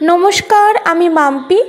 নমস্কার, আমি মাম্পি।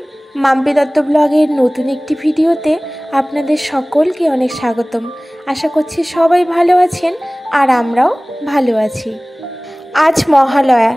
মাম্পি দত্ত ব্লগের নতুন একটি ভিডিওতে আপনাদের সকলকে অনেক স্বাগতম। আশা করছি সবাই ভালো আছেন আর আমরাও ভালো আছি। আজ মহালয়া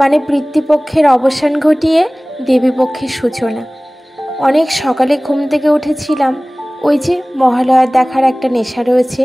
মানে পিতৃপক্ষের অবসান ঘটিয়ে দেবীপক্ষের সূচনা। অনেক সকালে ঘুম থেকে উঠেছিলাম, ওই যে মহালয়া দেখার একটা নেশা রয়েছে,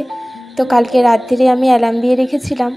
তো কালকে রাত্রিরে আমি অ্যালার্ম দিয়ে রেখেছিলাম,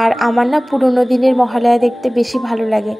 আর আমার না পুরনো দিনের মহালয়া দেখতে বেশি ভালো লাগে।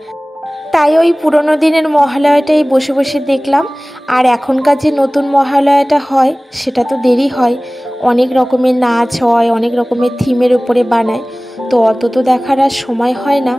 তাই ওই পুরনো দিনের মহালয়াটাই বসে বসে দেখলাম। আর এখনকার যে নতুন মহালয়াটা হয়, সেটা তো দেরি হয়। অনেক রকমের নাচ হয়, অনেক রকমের থিমের উপরে বানায়। তো অত তো দেখার আর সময় হয় না।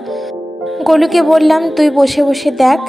গোলুকে বললাম, তুই বসে বসে দেখ,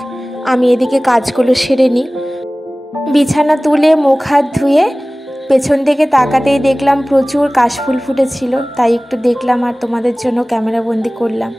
আমি এদিকে কাজগুলো সেরে নিই বিছানা তুলে মুখ হাত ধুয়ে পেছন দিকে তাকাতেই দেখলাম প্রচুর কাশফুল ফুটেছিল। তাই একটু দেখলাম আর তোমাদের জন্য ক্যামেরাবন্দি করলাম।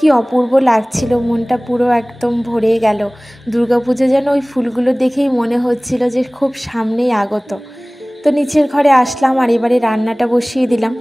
কি অপূর্ব লাগছিল, মনটা পুরো একদম ভরে গেল। দুর্গাপুজো যেন ওই ফুলগুলো দেখেই মনে হচ্ছিল যে খুব সামনেই আগত। তো নিচের ঘরে আসলাম আর এবারে রান্নাটা বসিয়ে দিলাম।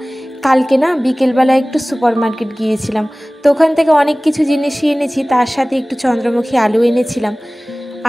কালকে না বিকেলবেলা একটু সুপার মার্কেট গিয়েছিলাম। তো ওখান থেকে অনেক কিছু জিনিসই এনেছি, তার সাথে একটু চন্দ্রমুখী আলু এনেছিলাম।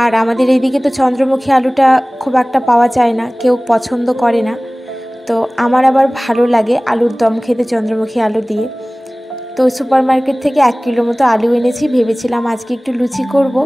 আর আমাদের এইদিকে তো চন্দ্রমুখী আলুটা খুব একটা পাওয়া যায় না, কেউ পছন্দ করে না। তো আমার আবার ভালো লাগে আলুর দম খেতে চন্দ্রমুখী আলু দিয়ে। তো সুপার মার্কেট থেকে এক কিলো মতো আলু এনেছি। ভেবেছিলাম আজকে একটু লুচি করব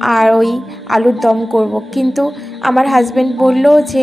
আর ওই আলুর দম করব। কিন্তু আমার হাজব্যান্ড বলল যে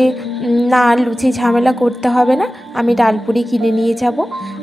না, লুচি ঝামেলা করতে হবে না। আমি ডালপুরি কিনে নিয়ে যাব।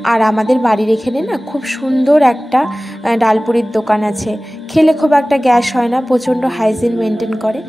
আর আমাদের বাড়ির এখানে না খুব সুন্দর একটা ডালপুরির দোকান আছে। খেলে খুব একটা গ্যাস হয় না, প্রচণ্ড হাইজিন মেনটেন করে।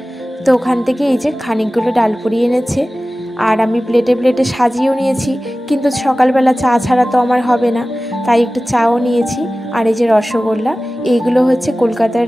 তো ওখান থেকে এই যে খানিকগুলো ডালপুরি এনেছে। আর আমি প্লেটে প্লেটে সাজিয়েও নিয়েছি, কিন্তু সকালবেলা চা ছাড়া তো আমার হবে না। তাই একটু চাও নিয়েছি, আর এই যে রসগোল্লা, এইগুলো হচ্ছে কলকাতার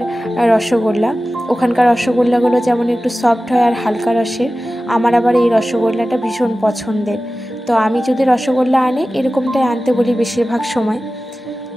রসগোল্লা। ওখানকার রসগোল্লাগুলো যেমন একটু সফট হয় আর হালকা রসের আমার আবার এই রসগোল্লাটা ভীষণ পছন্দের। তো আমি যদি রসগোল্লা আনে, এরকমটাই আনতে বলি বেশিরভাগ সময়।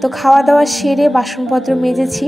তো খাওয়া দাওয়া সেরে বাসনপত্র মেজেছি,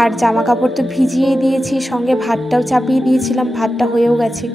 আর জামা কাপড় তো ভিজিয়েই দিয়েছি, সঙ্গে ভাতটাও চাপিয়ে দিয়েছিলাম, ভাতটা হয়েও গেছে।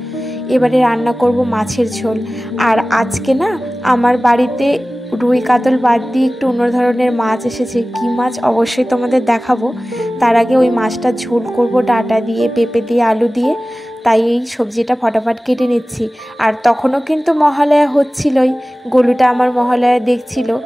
এবারে রান্না করব মাছের ঝোল। আর আজকে না, আমার বাড়িতে রুই কাতল বাদ দিয়ে একটু অন্য ধরনের মাছ এসেছে। কি মাছ? অবশ্যই তোমাদের দেখাবো। তার আগে ওই মাছটা ঝোল করব ডাটা দিয়ে, পেঁপে দিয়ে, আলু দিয়ে। তাই এই সবজিটা ফটাফট কেটে নিচ্ছি। আর তখনও কিন্তু মহালয়া হচ্ছিলই। গলুটা আমার মহালয়া দেখছিল।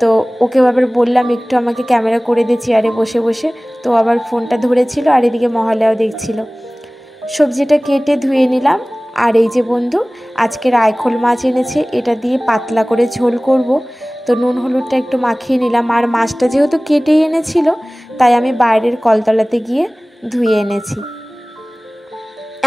তো ওকে আবার বললাম, একটু আমাকে ক্যামেরা করে দিয়ে চেয়ারে বসে বসে। তো আবার ফোনটা ধরেছিল আর এদিকে মহালয়াও দেখছিল। সবজিটা কেটে ধুয়ে নিলাম। আর এই যে বন্ধু আজকের আইখোল মাছ এনেছে, এটা দিয়ে পাতলা করে ঝোল করব। তো নুন হলুদটা একটু মাখিয়ে নিলাম, আর মাছটা যেহেতু কেটেই এনেছিল, তাই আমি বাইরের কলতলাতে গিয়ে ধুয়ে এনেছি।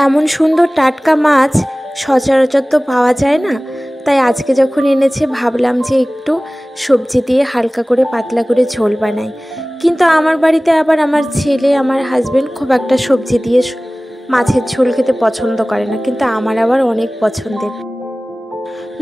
এমন সুন্দর টাটকা মাছ সচরাচর তো পাওয়া যায় না, তাই আজকে যখন এনেছে ভাবলাম যে একটু সবজি দিয়ে হালকা করে পাতলা করে ঝোল বানাই। কিন্তু আমার বাড়িতে আবার আমার ছেলে, আমার হাজব্যান্ড খুব একটা সবজি দিয়ে মাছের ঝোল খেতে পছন্দ করে না, কিন্তু আমার আবার অনেক পছন্দের।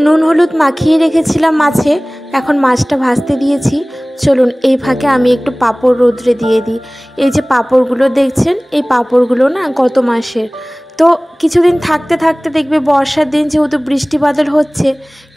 নুন হলুদ মাখিয়ে রেখেছিলাম মাছে, এখন মাছটা ভাজতে দিয়েছি। চলুন, এই ফাঁকে আমি একটু পাঁপড় রোদ্রে দিয়ে দিই। এই যে পাঁপড়গুলো দেখছেন, এই পাঁপড়গুলো না গত মাসের। তো কিছুদিন থাকতে থাকতে দেখবে বর্ষার দিন যেহেতু বৃষ্টি বাদল হচ্ছে,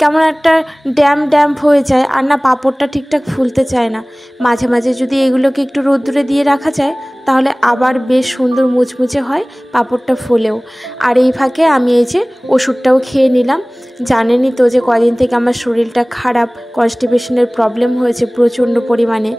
কেমন একটা ড্যাম ড্যাম্প হয়ে যায় আর না পাঁপড়টা ঠিকঠাক ফুলতে চায় না। মাঝে মাঝে যদি এগুলোকে একটু রোদ্দুরে দিয়ে রাখা যায় তাহলে আবার বেশ সুন্দর মুচমুচে হয় পাঁপড়টা ফুলেও। আর এই ফাঁকে আমি এই যে ওষুধটাও খেয়ে নিলাম। জানেনই তো যে কদিন থেকে আমার শরীরটা খারাপ কনস্টিপেশনের প্রবলেম হয়েছে প্রচণ্ড পরিমাণে।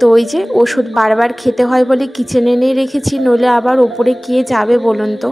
তো ওই যে ওষুধ বারবার খেতে হয় বলে কিচেনে নিয়ে রেখেছি, নইলে আবার ওপরে কে যাবে বলুন তো?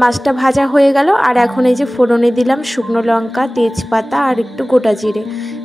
মাছটা ভাজা হয়ে গেল আর এখন এই যে ফোড়নে দিলাম শুকনো লঙ্কা, তেজপাতা আর একটু গোটা জিরে।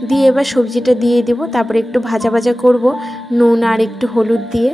দিয়ে এবার সবজিটা দিয়ে দেবো, তারপরে একটু ভাজা ভাজা করব, নুন আর একটু হলুদ দিয়ে।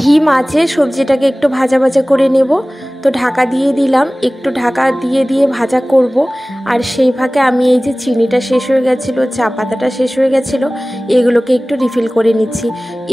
ধিম আছে, সবজিটাকে একটু ভাজা ভাজা করে নেব। তো ঢাকা দিয়ে দিলাম, একটু ঢাকা দিয়ে দিয়ে ভাজা করব। আর সেই ফাঁকে আমি এই যে চিনিটা শেষ হয়ে গেছিল, চা পাতাটা শেষ হয়ে গেছিল, এগুলোকে একটু রিফিল করে নিচ্ছি।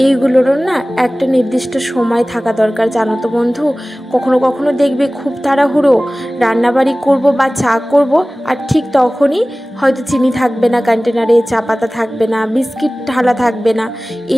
এইগুলোরও না একটা নির্দিষ্ট সময় থাকা দরকার, জানো তো বন্ধু? কখনো কখনো দেখবে খুব তাড়াহুড়ো, রান্নাবাড়ি করব বা চা করব, আর ঠিক তখনই হয়তো চিনি থাকবে না কন্টেনারে চা পাতা থাকবে না, বিস্কিট ঢালা থাকবে না।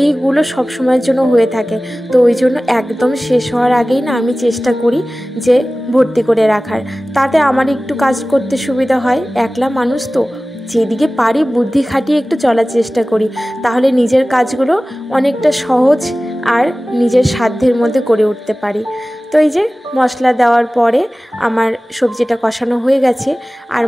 এইগুলো সব সময়ের জন্য হয়ে থাকে। তো জন্য একদম শেষ হওয়ার আগেই না আমি চেষ্টা করি যে ভর্তি করে রাখার। তাতে আমার একটু কাজ করতে সুবিধা হয়, একলা মানুষ তো। যেদিকে পারি বুদ্ধি খাটিয়ে একটু চলার চেষ্টা করি। তাহলে নিজের কাজগুলো অনেকটা সহজ আর নিজের সাধ্যের মধ্যে করে উঠতে পারি। তো এই যে মশলা দেওয়ার পরে আমার সবজিটা কষানো হয়ে গেছে। আর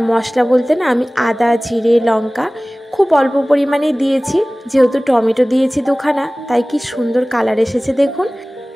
মশলা বলতে না আমি আদা, জিরে, লঙ্কা খুব অল্প পরিমাণে দিয়েছি। যেহেতু টমেটো দিয়েছি দুখানা, তাই কি সুন্দর কালার এসেছে দেখুন।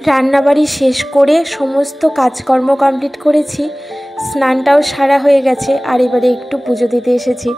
রান্নাবাড়ি শেষ করে সমস্ত কাজকর্ম কমপ্লিট করেছি। স্নানটাও সারা হয়ে গেছে, আর এবারে একটু পুজো দিতে এসেছি।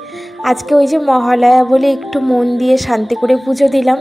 আজকে ওই যে মহালয়া বলে একটু মন দিয়ে শান্তি করে পুজো দিলাম।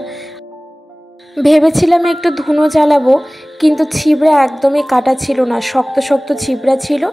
ভেবেছিলাম একটু ধুনো জ্বালাবো, কিন্তু ছিবড়া একদমই কাটা ছিল না। শক্ত শক্ত ছিবড়া ছিল,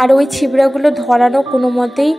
আর ওই ছিবড়াগুলো ধরানো কোনো মতেই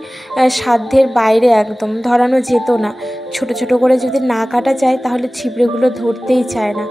সাধ্যের বাইরে একদম, ধরানো যেত না। ছোট ছোট করে যদি না কাটা যায়, তাহলে ছিবড়েগুলো ধরতেই চায় না।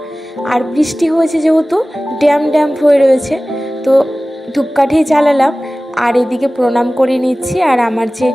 আর বৃষ্টি হয়েছে যেহেতু, ড্যাম ড্যাম হয়ে রয়েছে, তো ধূপকাঠি জ্বালালাম আর এদিকে প্রণাম করে নিচ্ছি আর আমার যে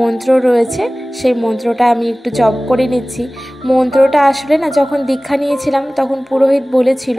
মন্ত্র রয়েছে, সেই মন্ত্রটা আমি একটু জপ করে নিচ্ছি। মন্ত্রটা আসলে না, যখন দীক্ষা নিয়েছিলাম, তখন পুরোহিত বলেছিল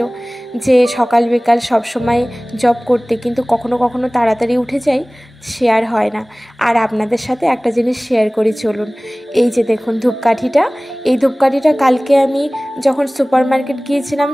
যে, সকাল বিকাল সবসময় জপ করতে, কিন্তু কখনো কখনো তাড়াতাড়ি উঠে যাই শেয়ার হয় না। আর আপনাদের সাথে একটা জিনিস শেয়ার করি, চলুন। এই যে দেখুন ধূপকাঠিটা, এই ধূপকাঠিটা কালকে আমি যখন সুপার মার্কেট গিয়েছিলাম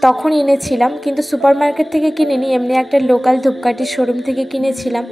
তখন এনেছিলাম, কিন্তু সুপার মার্কেট থেকে কিনিনি, এমনি একটা লোকাল ধূপকাঠির শোরুম থেকে কিনেছিলাম।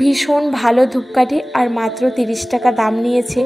ভীষণ ভালো ধূপকাঠি, আর মাত্র তিরিশ টাকা দাম নিয়েছে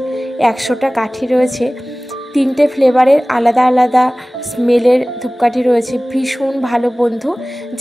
একশোটা কাঠি রয়েছে। তিনটে ফ্লেভারের আলাদা আলাদা স্মেলের ধূপকাঠি রয়েছে, ভীষণ ভালো বন্ধু।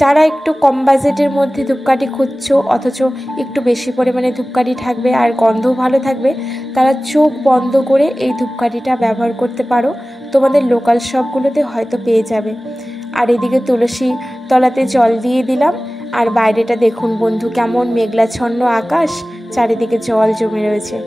যারা একটু কম বাজেটের মধ্যে ধূপকাঠি খুঁজছো, অথচ একটু বেশি পরিমাণে ধূপকাঠি থাকবে আর গন্ধও ভালো থাকবে, তারা চোখ বন্ধ করে এই ধূপকাঠিটা ব্যবহার করতে পারো। তোমাদের লোকাল শপগুলোতে হয়তো পেয়ে যাবে। আর এদিকে তুলসী তলাতে জল দিয়ে দিলাম। আর বাইরেটা দেখুন বন্ধু, কেমন মেঘলাচ্ছন্ন আকাশ, চারিদিকে জল জমে রয়েছে।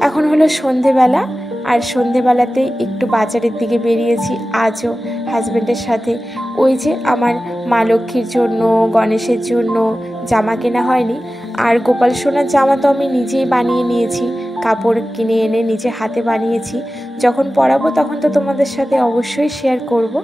এখন হলো সন্ধেবেলা, আর সন্ধেবেলাতে একটু বাজারের দিকে বেরিয়েছি। আজও হাজব্যান্ডের সাথে। ওই যে আমার মা লক্ষ্মীর জন্য, গণেশের জন্য জামা কেনা হয়নি। আর গোপাল সোনার জামা তো আমি নিজেই বানিয়ে নিয়েছি, কাপড় কিনে এনে নিজে হাতে বানিয়েছি। যখন পরাবো তখন তো তোমাদের সাথে অবশ্যই শেয়ার করব।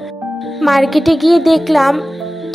মার্কেটে গিয়ে দেখলাম,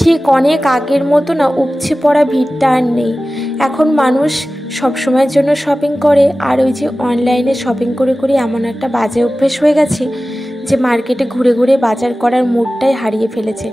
ঠিক অনেক আগের মতো না উপচে পড়া ভিড়টা আর নেই। এখন মানুষ সব সময়ের জন্য শপিং করে, আর ওই যে অনলাইনে শপিং করে করে এমন একটা বাজে অভ্যেস হয়ে গেছে যে মার্কেটে ঘুরে ঘুরে বাজার করার মুডটাই হারিয়ে ফেলেছে।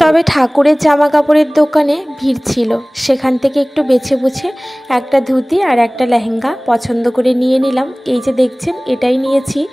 তবে ঠাকুরের জামা কাপড়ের দোকানে ভিড় ছিল। সেখান থেকে একটু বেছে বুছে একটা ধুতি আর একটা লেহেঙ্গা পছন্দ করে নিয়ে নিলাম। এই যে দেখছেন, এটাই নিয়েছি।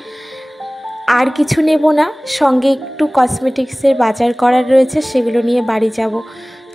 আর কিছু নেব না। সঙ্গে একটু কসমেটিক্সের বাজার করার রয়েছে, সেগুলো নিয়ে বাড়ি যাব।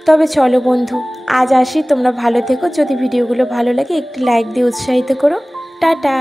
তবে চলো বন্ধু, আজ আসি। তোমরা ভালো থেকো। যদি ভিডিওগুলো ভালো লাগে, একটি লাইক দিয়ে উৎসাহিত করো। টাটা!